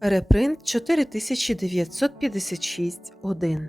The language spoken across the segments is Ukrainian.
Репринт 4956.1.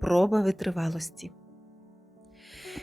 Проба витривалості.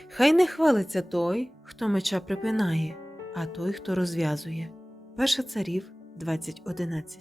Хай не хвалиться той, хто меча припинає, а той, хто розв'язує. Перша царів 20.11.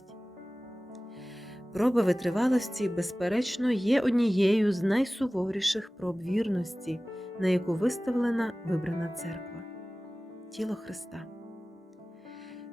Проба витривалості, безперечно, є однією з найсуворіших проб вірності, на яку виставлена вибрана церква тіло Христа.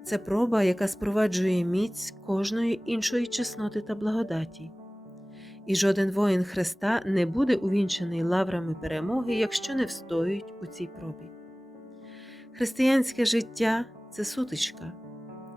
Це проба, яка спроваджує міць кожної іншої чесноти та благодаті. І жоден воїн Христа не буде увінчений лаврами перемоги, якщо не встоїть у цій пробі. Християнське життя це сутичка,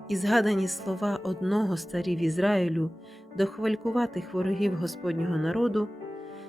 і згадані слова одного з царів Ізраїлю до хвалькуватих ворогів Господнього народу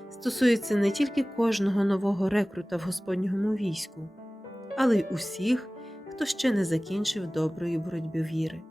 стосуються не тільки кожного нового рекрута в Господньому війську, але й усіх, хто ще не закінчив доброї боротьби віри.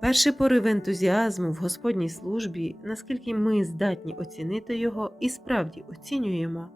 Перший порив ентузіазму в Господній службі, наскільки ми здатні оцінити його і справді оцінюємо,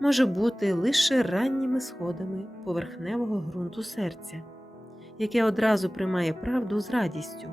може бути лише ранніми сходами поверхневого ґрунту серця, яке одразу приймає правду з радістю,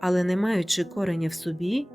але не маючи кореня в собі,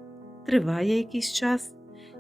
триває якийсь час,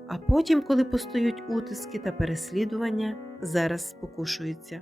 а потім, коли постають утиски та переслідування, зараз спокушується.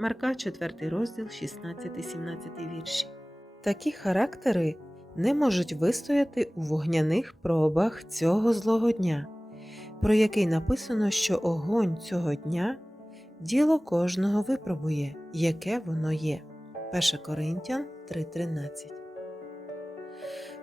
Марка, 4 розділ, 16-17 вірші. Такі характери не можуть вистояти у вогняних пробах цього злого дня, про який написано, що огонь цього дня діло кожного випробує, яке воно є. 1 Коринтян 3:13.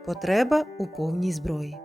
Потреба у повній зброї.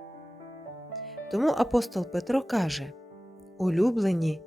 Тому апостол Петро каже: Улюблені,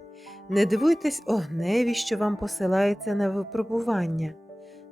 не дивуйтесь огневі, що вам посилається на випробування,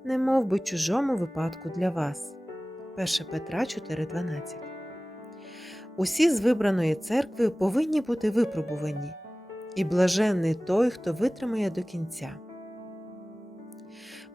не мов би чужому випадку для вас. 1 Петра 4:12. Усі з вибраної церкви повинні бути випробувані, і блаженний той, хто витримає до кінця.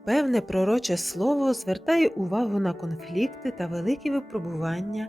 Певне пророче слово звертає увагу на конфлікти та великі випробування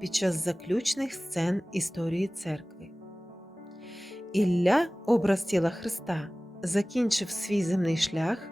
під час заключних сцен історії церкви. Ілля, образ тіла Христа, закінчив свій земний шлях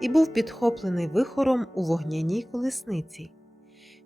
і був підхоплений вихором у вогняній колесниці,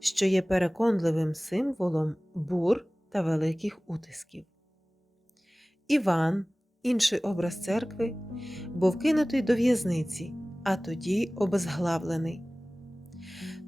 що є переконливим символом бур та великих утисків. Іван, інший образ церкви, був кинутий до в'язниці, а тоді обезглавлений.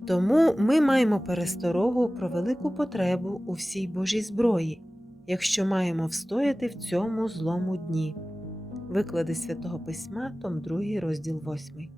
Тому ми маємо пересторогу про велику потребу у всій Божій зброї, якщо маємо встояти в цьому злому дні. Виклади Святого Письма, Том 2, розділ 8.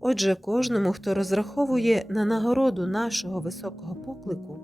Отже, кожному, хто розраховує на нагороду нашого високого поклику,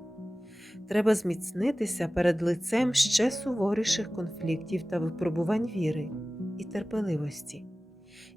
треба зміцнитися перед лицем ще суворіших конфліктів та випробувань віри і терпеливості,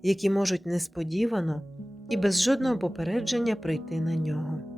які можуть несподівано і без жодного попередження прийти на нього.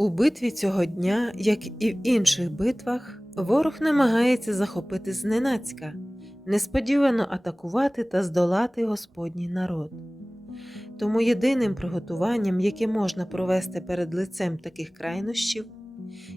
У битві цього дня, як і в інших битвах, ворог намагається захопити зненацька, несподівано атакувати та здолати Господній народ. Тому єдиним приготуванням, яке можна провести перед лицем таких крайнощів,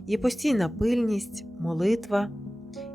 є постійна пильність, молитва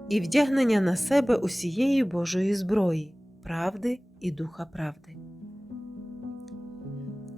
і вдягнення на себе усієї Божої зброї, правди і духа правди.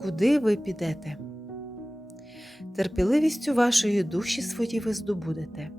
Куди ви підете? Терпіливістю вашої душі свої ви здобудете.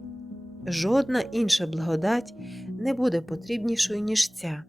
Жодна інша благодать не буде потрібнішою, ніж ця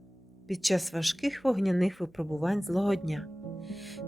під час важких вогняних випробувань злого дня,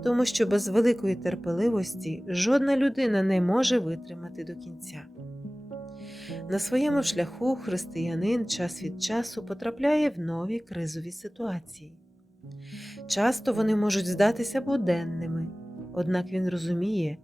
тому що без великої терпеливості жодна людина не може витримати до кінця. На своєму шляху християнин час від часу потрапляє в нові кризові ситуації. Часто вони можуть здатися буденними, однак він розуміє,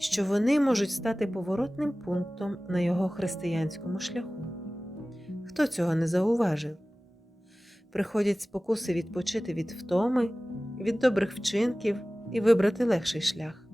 що вони можуть стати поворотним пунктом на його християнському шляху. Хто цього не зауважив? Приходять спокуси відпочити від втоми, від добрих вчинків і вибрати легший шлях.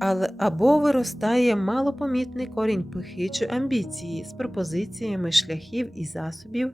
Але або виростає малопомітний корінь пихи чи амбіції з пропозиціями шляхів і засобів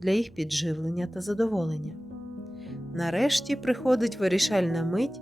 для їх підживлення та задоволення. Нарешті приходить вирішальна мить,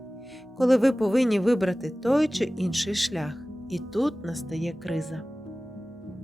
коли ви повинні вибрати той чи інший шлях, і тут настає криза.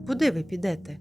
Куди ви підете?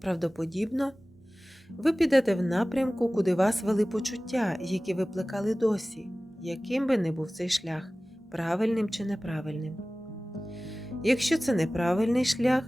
Правдоподібно, ви підете в напрямку, куди вас вели почуття, які ви плекали досі, яким би не був цей шлях, правильним чи неправильним. Якщо це неправильний шлях,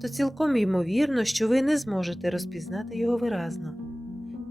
то цілком ймовірно, що ви не зможете розпізнати його виразно,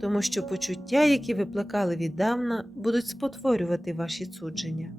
тому що почуття, які ви плекали віддавна, будуть спотворювати ваші судження.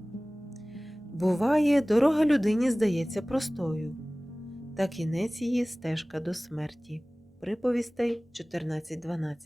Буває, дорога людині здається простою, та кінець її стежка до смерті. Приповістей 14.12.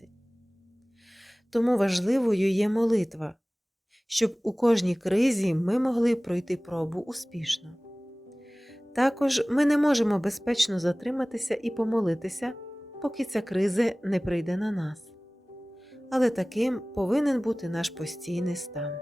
Тому важливою є молитва, щоб у кожній кризі ми могли пройти пробу успішно. Також ми не можемо безпечно затриматися і помолитися, поки ця криза не прийде на нас. Але таким повинен бути наш постійний стан.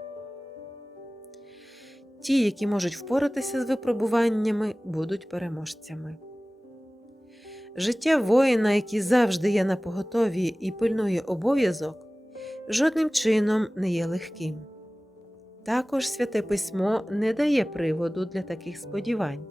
Ті, які можуть впоратися з випробуваннями, будуть переможцями. Життя воїна, який завжди є на поготові і пильнує обов'язок, жодним чином не є легким. Також святе письмо не дає приводу для таких сподівань.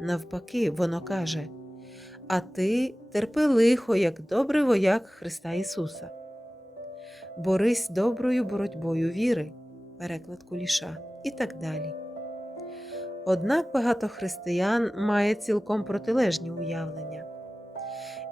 Навпаки, воно каже: А ти терпи лихо, як добрий вояк Христа Ісуса. Борись доброю боротьбою віри, переклад куліша і так далі. Однак багато християн має цілком протилежні уявлення.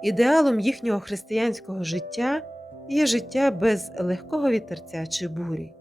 Ідеалом їхнього християнського життя є життя без легкого вітерця чи бурі.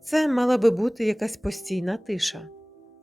Це мала би бути якась постійна тиша.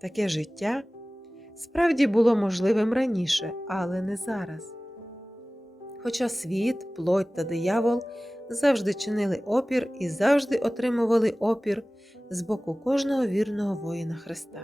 Таке життя справді було можливим раніше, але не зараз. Хоча світ, плоть та диявол завжди чинили опір і завжди отримували опір з боку кожного вірного воїна Христа.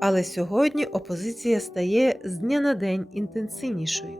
Але сьогодні опозиція стає з дня на день інтенсивнішою,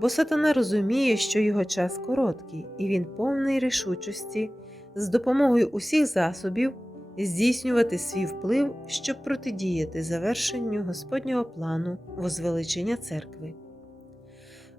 бо сатана розуміє, що його час короткий, і він повний рішучості з допомогою усіх засобів здійснювати свій вплив, щоб протидіяти завершенню Господнього плану возвеличення церкви.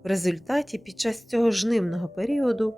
В результаті під час цього жнивного періоду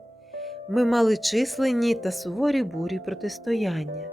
ми мали численні та суворі бурі протистояння.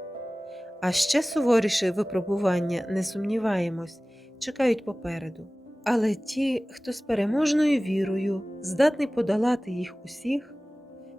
А ще суворіше випробування, не сумніваємось, чекають попереду. Але ті, хто з переможною вірою здатний подолати їх усіх,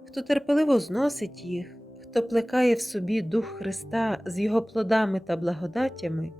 хто терпеливо зносить їх, хто плекає в собі Дух Христа з його плодами та благодаттями,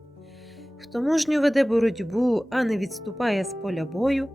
хто мужньо веде боротьбу, а не відступає з поля бою,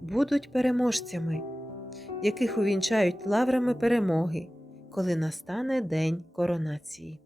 будуть переможцями, яких увінчають лаврами перемоги, коли настане день коронації.